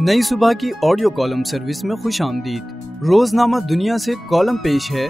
नई सुबह की ऑडियो कॉलम सर्विस में खुश आमदीद। रोजनामा दुनिया से कॉलम पेश है।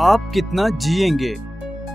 आप कितना जिएँगे?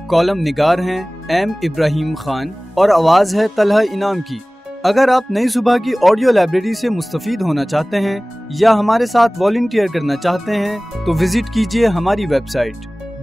कॉलम निगार हैं एम इब्राहिम खान और आवाज़ है तलहा इनाम की। अगर आप नई सुबह की ऑडियो लाइब्रेरी से मुस्तफ़ होना चाहते हैं या हमारे साथ वॉल्टियर करना चाहते हैं तो विज़िट कीजिए हमारी website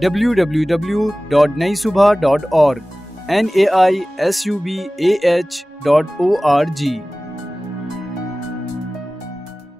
www.naisubha.org n a i s u b a h dot o r g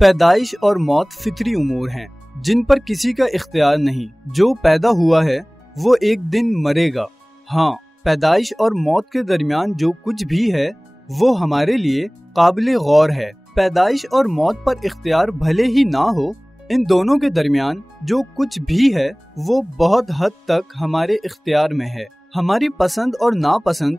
पैदाइश और मौत फितरी उमूर हैं, जिन पर किसी का इख्तियार नहीं। जो पैदा हुआ है, वो एक दिन मरेगा। हाँ पैदाइश और मौत के दरमियान जो कुछ भी है, वो हमारे लिए काबिल गौर है। पैदाइश और मौत पर इख्तियार भले ही ना हो, इन दोनों के दरमियान जो कुछ भी है, वो बहुत हद तक हमारे इख्तियार में है। हमारी पसंद और नापसंद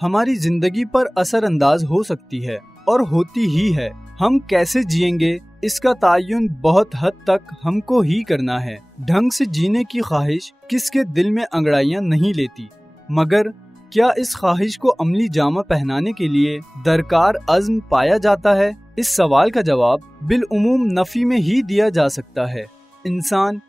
हमारी ज़िंदगी पर असरअंदाज हो सकती है, और होती ही है। हम कैसे जिएँगे? इसका तयन बहुत हद तक हमको ही करना है। ढंग से जीने की ख्वाहिश किसके दिल में अंगड़ाइयाँ नहीं लेती? मगर, क्या इस ख्वाहिश को अमली जामा पहनाने के लिए दरकार अज़्म पाया जाता है? इस सवाल का जवाब बिलूम नफी में ही दिया जा सकता है। इंसान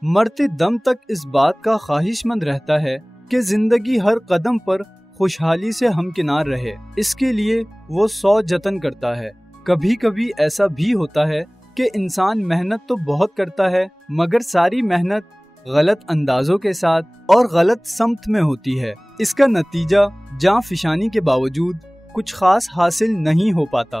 मरते दम तक इस बात का ख्वाहिशमंद रहता है कि ज़िंदगी हर कदम पर खुशहाली से हमकिनार रहे। इसके लिए वो सौ जतन करता है। कभी कभी ऐसा भी होता है कि इंसान मेहनत तो बहुत करता है, मगर सारी मेहनत गलत अंदाजों के साथ और गलत समत में होती है। इसका नतीजा जहाँ फिशानी के बावजूद कुछ खास हासिल नहीं हो पाता।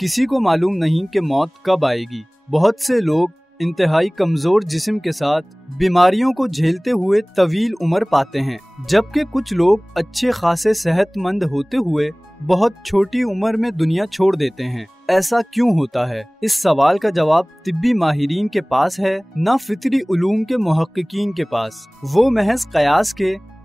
किसी को मालूम नहीं कि मौत कब आएगी। बहुत से लोग इंतहाई कमज़ोर जिस्म के साथ बीमारियों को झेलते हुए तवील उम्र पाते हैं, जबकि कुछ लोग अच्छे खासे सेहतमंद होते हुए बहुत छोटी उम्र में दुनिया छोड़ देते हैं। ऐसा क्यों होता है? इस सवाल का जवाब तिब्बी माहरीन के पास है, न फितरी उलूम के महक्कीन के पास। वो महज कयास के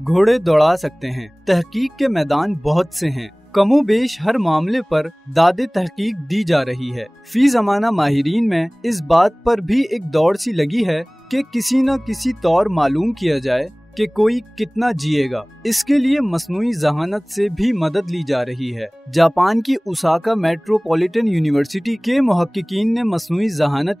घोड़े दौड़ा सकते हैं। तहकीक के मैदान बहुत से हैं। कमो बेश हर मामले पर दादे तहकीक दी जा रही है। फ़ी जमाना माहिरीन में इस बात पर भी एक दौड़ सी लगी है कि किसी न किसी तौर मालूम किया जाए कि कोई कितना जिएगा। इसके लिए मसनू जहानत से भी मदद ली जा रही है। जापान की उसाका मेट्रोपॉलिटन यूनिवर्सिटी के महक्कीन ने मसनू जहानत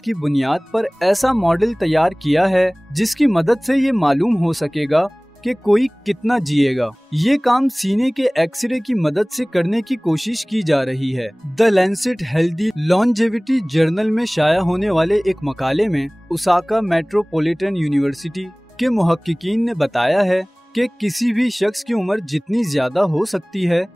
की बुनियाद पर ऐसा मॉडल तैयार किया है, जिसकी मदद से ये मालूम हो सकेगा कि कोई कितना जिएगा। ये काम सीने के एक्सरे की मदद से करने की कोशिश की जा रही है। The Lancet Healthy Longevity journal में शाया होने वाले एक मकाले में उसाका मेट्रोपॉलिटन यूनिवर्सिटी के मुहक्कीन ने बताया है कि किसी भी शख्स की उम्र जितनी ज़्यादा हो सकती है,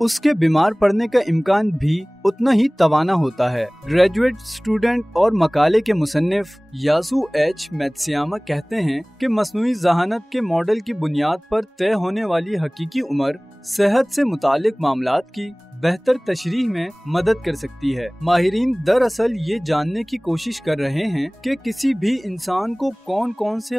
उसके बीमार पड़ने का इम्कान भी उतना ही तवाना होता है। ग्रेजुएट स्टूडेंट और मकाले के मुसन्फ यासू एच मैथसियामा कहते हैं कि मसनू जहानत के मॉडल की बुनियाद पर तय होने वाली हकीकी उम्र सेहत से मुतालिक मामला की बेहतर तशरीह में मदद कर सकती है। माहिरीन, दरअसल ये जानने की कोशिश कर रहे हैं कि किसी भी इंसान को कौन कौन से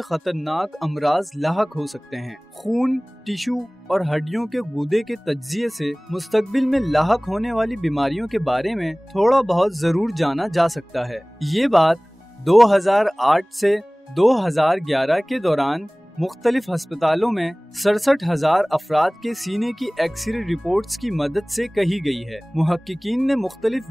खतरनाक अमराज लाक हो सकते हैं। खून, टिश्यू और हड्डियों के गुदे के तजिए से मुस्तकबिल में लाक होने वाली बीमारियों के बारे में थोड़ा बहुत ज़रूर जाना जा सकता है। ये बात 2008 से 2011 के दौरान मुख्तलिफ़ हस्पतालों में सड़सठ हज़ार अफराद के सीने की एक्सरे रिपोर्ट्स की मदद से कही गई है। मुहक्कीन ने मुख्तलिफ़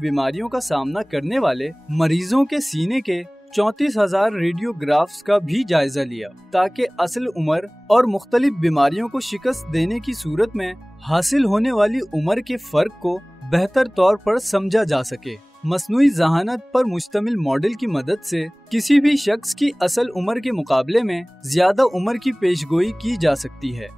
बीमारियों का सामना करने वाले मरीजों के सीने के चौतीस हज़ार रेडियोग्राफ्स का भी जायजा लिया, ताकि असल उम्र और मुख्तलिफ़ बीमारियों को शिकस्त देने की सूरत में हासिल होने वाली उम्र के फ़र्क को बेहतर तौर पर समझा जा सके। मसनू जहानत पर मुश्तमिल मॉडल की मदद से किसी भी शख्स की असल उम्र के मुकाबले में ज़्यादा उम्र की पेशगोई की जा सकती है।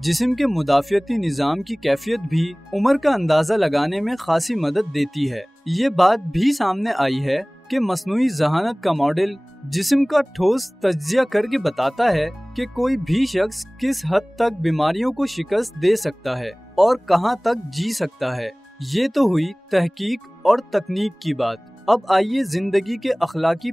जिसम के मुदाफियती निज़ाम की कैफियत भी उम्र का अंदाज़ा लगाने में खासी मदद देती है। ये बात भी सामने आई है कि मसनू जहानत का मॉडल जिसम का ठोस तजिया करके बताता है कि कोई भी शख्स किस हद तक बीमारियों को शिकस्त दे सकता है और कहाँ तक जी सकता है। ये तो हुई तहकीक और तकनीक की बात। अब आइए ज़िंदगी के अखलाकी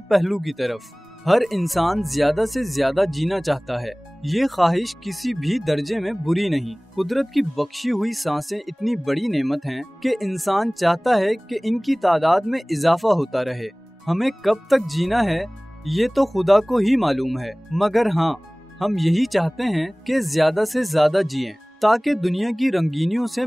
पहलू की तरफ़। हर इंसान ज़्यादा से ज़्यादा जीना चाहता है। ये ख्वाहिश किसी भी दर्जे में बुरी नहीं। कुदरत की बख्शी हुई साँसें इतनी बड़ी नेमत हैं कि इंसान चाहता है कि इनकी तादाद में इजाफा होता रहे। हमें कब तक जीना है, ये तो खुदा को ही मालूम है। मगर हाँ हम यही चाहते हैं कि ज़्यादा से ज़्यादा जिए, ताकि दुनिया की रंगीनियों से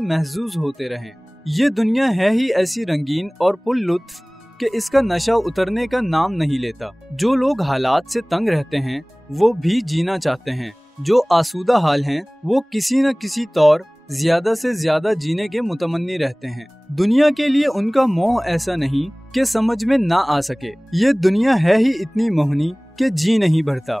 महजूज होते रहें। ये दुनिया है ही ऐसी रंगीन और पुल लुत्फ कि इसका नशा उतरने का नाम नहीं लेता। जो लोग हालात से तंग रहते हैं, वो भी जीना चाहते हैं। जो आसूदा हाल हैं, वो किसी न किसी तौर ज़्यादा से ज़्यादा जीने के मुतमनी रहते हैं। दुनिया के लिए उनका मोह ऐसा नहीं कि समझ में ना आ सके। ये दुनिया है ही इतनी मोहनी कि जी नहीं भरता।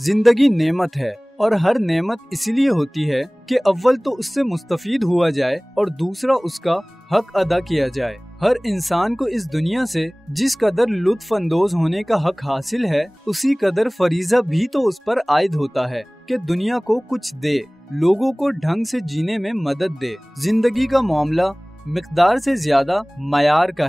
ज़िंदगी नेमत है। और हर नेमत इसलिए होती है कि अव्वल तो उससे मुस्तफीद हुआ जाए और दूसरा उसका हक अदा किया जाए। हर इंसान को इस दुनिया से जिस कदर लुत्फ अंदोज होने का हक हासिल है, उसी कदर फरीजा भी तो उस पर आयद होता है कि दुनिया को कुछ दे, लोगों को ढंग से जीने में मदद दे। ज़िंदगी का मामला मकदार से ज़्यादा मैार का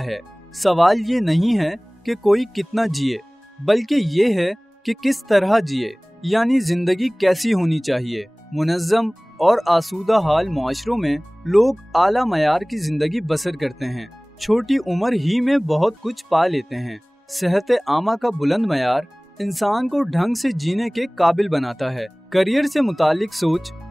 है। सवाल ये नहीं है कि कोई कितना जिए, बल्कि ये है कि किस तरह जिए। यानी ज़िंदगी कैसी होनी चाहिए? मुनज़म और आसूदा हाल माशरों में लोग आला मैार की ज़िंदगी बसर करते हैं। छोटी उम्र ही में बहुत कुछ पा लेते हैं। सेहत आमा का बुलंद मैार इंसान को ढंग से जीने के काबिल बनाता है। करियर से मुतालिक सोच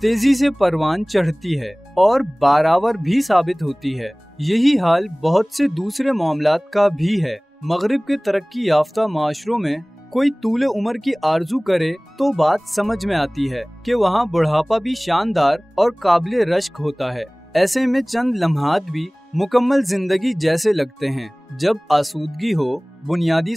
तेज़ी से परवान चढ़ती है और बारावर भी साबित होती है। यही हाल बहुत से दूसरे मामला का भी है। मगरब के तरक्की याफ्ता माशरों में कोई तूले उम्र की आरज़ू करे तो बात समझ में आती है कि वहाँ बुढ़ापा भी शानदार और काबिल रश्क होता है। ऐसे में चंद लम्हात भी मुकम्मल ज़िंदगी जैसे लगते हैं। जब आसूदगी हो, बुनियादी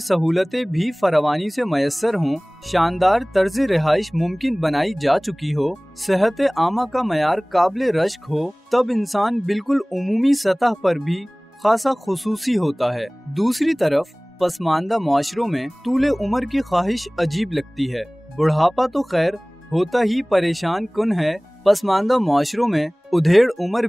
सहूलतें भी फरवानी से मैसर हों, शानदार तर्ज रिहाइश मुमकिन बनाई जा चुकी हो, सेहत आमा का मैार काबिल रश्क हो, तब इंसान बिल्कुल उमूमी सतह पर भी खासा खसूसी होता है। दूसरी तरफ़ पसमानदा माशरों में तूले उम्र की ख्वाहिश अजीब लगती है। बुढ़ापा तो खैर होता ही परेशान कन है। पसमानदा माशरों में उधेड़ उम्र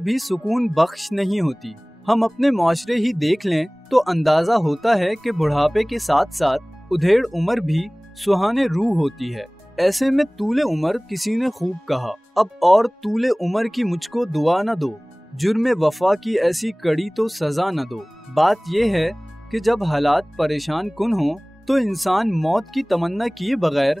भी सुकून बख्श नहीं होती। हम अपने माशरे ही देख लें तो अंदाज़ा होता है कि बुढ़ापे के साथ साथ उधेड़ उम्र भी सुहाने रूह होती है। ऐसे में तूले उम्र किसी ने खूब कहा। अब और तूले उम्र की मुझको दुआ न दो। जुर्म वफा की ऐसी कड़ी तो सजा न दो। बात यह है कि जब हालात परेशान कुन हो तो इंसान मौत की तमन्ना किए बगैर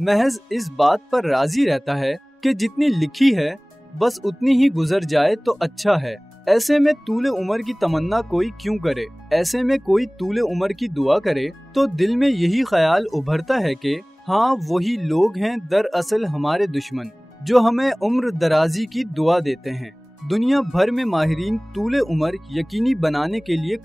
महज इस बात पर राज़ी रहता है कि जितनी लिखी है, बस उतनी ही गुजर जाए तो अच्छा है। ऐसे में तूले उम्र की तमन्ना कोई क्यों करे? ऐसे में कोई तूले उम्र की दुआ करे? तो दिल में यही ख्याल उभरता है कि हाँ वही लोग हैं दरअसल हमारे दुश्मन, जो हमें उम्र दराजी की दुआ देते हैं। दुनिया भर में माहरीन तूले उम्र यकीनी बनाने के लिए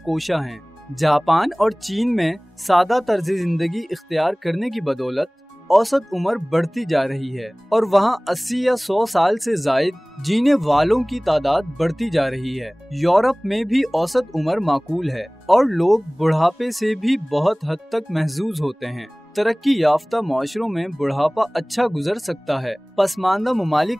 कोशा हैं। जापान और चीन में सादा तर्ज ज़िंदगी इख्तियार करने की बदौलत औसत उम्र बढ़ती जा रही है और वहाँ 80 या 100 साल से जायद जीने वालों की तादाद बढ़ती जा रही है। यूरोप में भी औसत उम्र माकूल है और लोग बुढ़ापे से भी बहुत हद तक महजूज होते हैं। तरक्की याफ्ता माशरों में बुढ़ापा अच्छा गुजर सकता है। पसमानदा ममालिक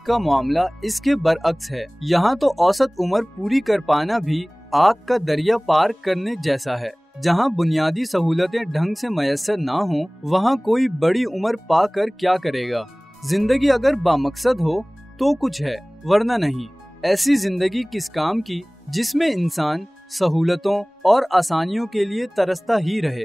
का मामला इसके बरअक्स है। यहाँ तो औसत उम्र पूरी कर पाना भी आग का दरिया पार करने जैसा है। जहाँ बुनियादी सहूलतें ढंग से मैसर ना हो, वहाँ कोई बड़ी उम्र पाकर क्या करेगा? ज़िंदगी अगर बामकसद हो तो कुछ है, वरना नहीं। ऐसी ज़िंदगी किस काम की, जिसमें इंसान सहूलतों और आसानियों के लिए तरसता ही रहे?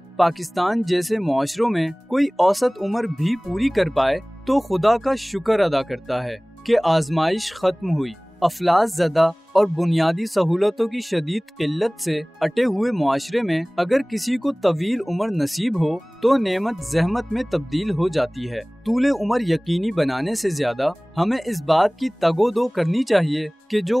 पाकिस्तान जैसे माशरों में कोई औसत उम्र भी पूरी कर पाए तो खुदा का शुक्र अदा करता है कि आजमाइश खत्म हुई। अफलास जदा और बुनियादी सहूलतों की शदीद किल्लत से अटे हुए माशरे में अगर किसी को तवील उम्र नसीब हो तो नेमत जहमत में तब्दील हो जाती है। तूले उम्र यकीनी बनाने से ज़्यादा हमें इस बात की तगोदो करनी चाहिए कि जो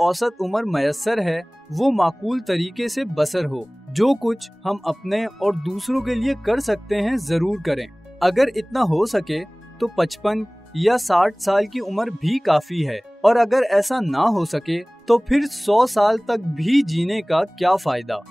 औसत उम्र मैसर है, वो माकूल तरीके से बसर हो। जो कुछ हम अपने और दूसरों के लिए कर सकते हैं, ज़रूर करें। अगर इतना हो सके तो पचपन या साठ साल की उम्र भी काफ़ी है। और अगर ऐसा ना हो सके तो फिर सौ साल तक भी जीने का क्या फ़ायदा?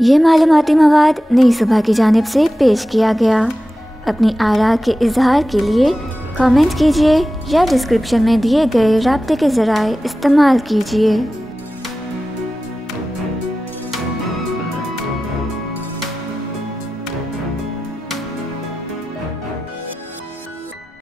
ये मालूमती मवाद नई सुबह की जानब से पेश किया गया। अपनी आरा के इजहार के लिए कमेंट कीजिए या डिस्क्रिप्शन में दिए गए रबते के ज़राए इस्तेमाल कीजिए।